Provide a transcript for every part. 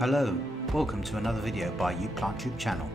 Hello, welcome to another video by You Plant YouPlantTube channel.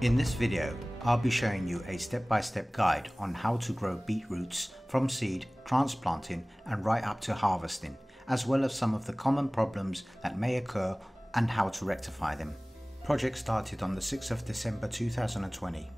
In this video, I'll be showing you a step-by-step -step guide on how to grow beetroots from seed, transplanting and right up to harvesting, as well as some of the common problems that may occur and how to rectify them. Project started on the 6th of December 2020.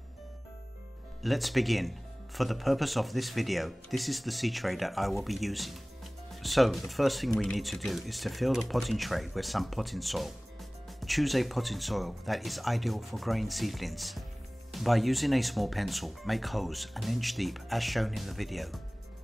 Let's begin. For the purpose of this video, this is the seed tray that I will be using. So the first thing we need to do is to fill the potting tray with some potting soil. Choose a potting soil that is ideal for growing seedlings. By using a small pencil, make holes an inch deep as shown in the video.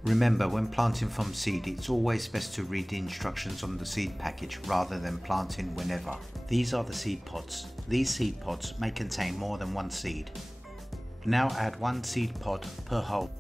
Remember when planting from seed it's always best to read the instructions on the seed package rather than planting whenever. These are the seed pods. These seed pods may contain more than one seed. Now add one seed pod per hole.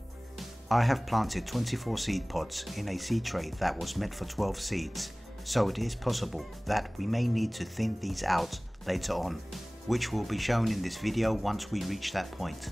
I have planted 24 seed pods in a seed tray that was meant for 12 seeds so it is possible that we may need to thin these out later on, which will be shown in this video once we reach that point.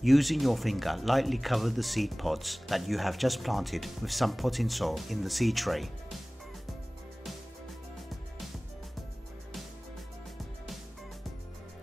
Using your finger, lightly cover the seed pods that you have just planted with some potting soil in the seed tray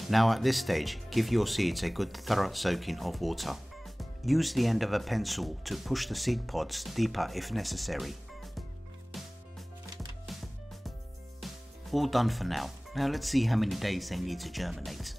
Now at this stage, give your seeds a good thorough soaking of water. Use the end of a pencil to push the seed pods deeper if necessary. All done for now. Now let's see how many days they need to germinate.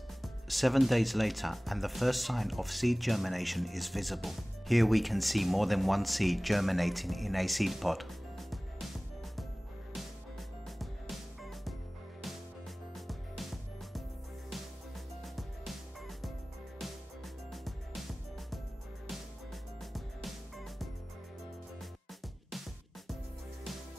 7 days later and the first sign of seed germination is visible. Here we can see more than one seed germinating in a seed pod.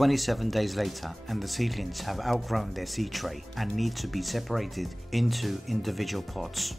27 days later and the seedlings have outgrown their seed tray and need to be separated into individual pots.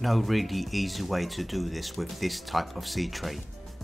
No really easy way to do this with this type of seed tray.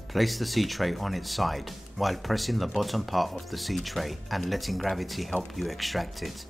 Place the seed tray on its side while pressing the bottom part of the seed tray and letting gravity help you extract it.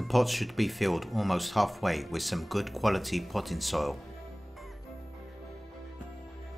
The pots should be filled almost halfway with some good quality potting soil.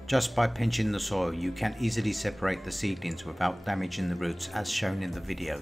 Just by pinching the soil you can easily separate the seedlings without damaging the roots as shown in the video.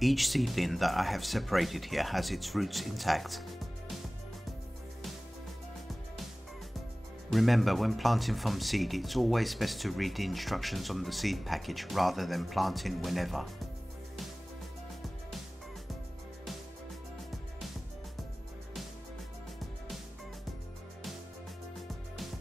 Each seedling that I have separated here has its roots intact Remember when planting from seed it's always best to read the instructions on the seed package rather than planting whenever.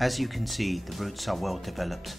As you can see the roots are well developed.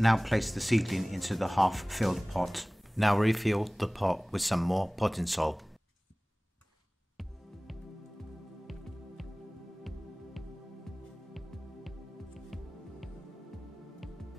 Now place the seedling into the half filled pot. Now refill the pot with some more potting soil.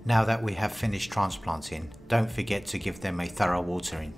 Now that we have finished transplanting, don't forget to give them a thorough watering.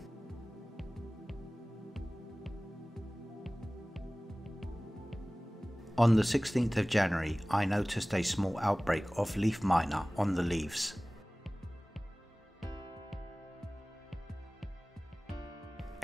On the 16th of January, I noticed a small outbreak of leaf miner on the leaves.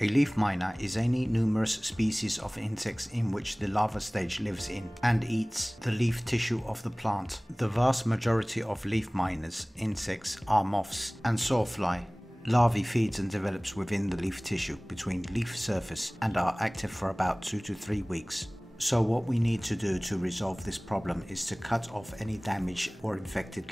A leaf miner is any numerous species of insects in which the larva stage lives in and eats the leaf tissue of the plant. The vast majority of leaf miners insects are moths and sawfly. Larvae feeds and develops within the leaf tissue between leaf surface and are active for about 2 to 3 weeks. So what we need to do to resolve this problem is to cut off any damaged or infected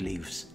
leaves.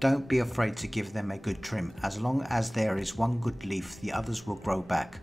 Don't be afraid to give them a good trim. As long as there is one good leaf, the others will grow back.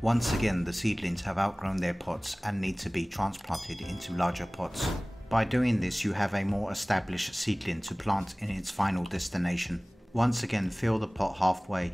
Once again, the seedlings have outgrown their pots and need to be transplanted into larger pots. By doing this, you have a more established seedling to plant in its final destination. Once again, fill the pot halfway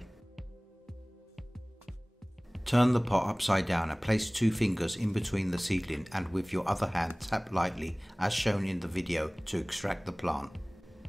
Turn the pot upside down and place two fingers in between the seedling and with your other hand tap lightly as shown in the video to extract the plant.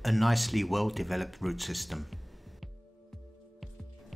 A nicely well developed root system.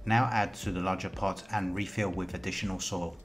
Now add to the larger pot and refill with additional soil.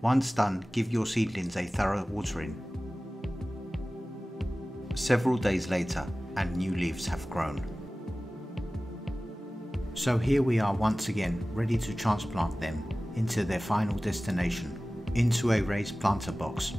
Once done, give your seedlings a thorough watering. Several days later and new leaves have grown. So here we are once again ready to transplant them into their final destination, into a raised planter box.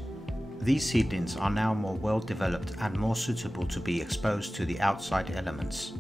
These seedlings are now more well developed and more suitable to be exposed to the outside elements.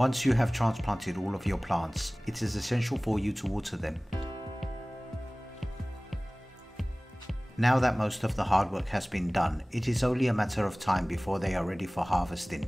Once you have transplanted all of your plants, it is essential for you to water them. Now that most of the hard work has been done, it is only a matter of time before they are ready for harvesting.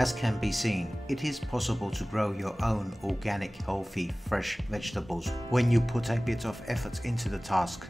As can be seen, it is possible to grow your own organic, healthy, fresh vegetables when you put a bit of effort into the task.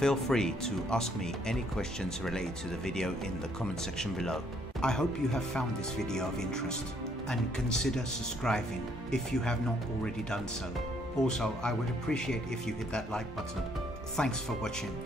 Feel free to ask me any questions related to the video in the comment section below. I hope you have found this video of interest and consider subscribing if you have not already done so. Also, I would appreciate if you hit that like button. Thanks for watching.